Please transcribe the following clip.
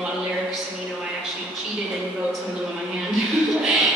a lot of lyrics, and you know, I actually cheated and wrote some of them on my hand.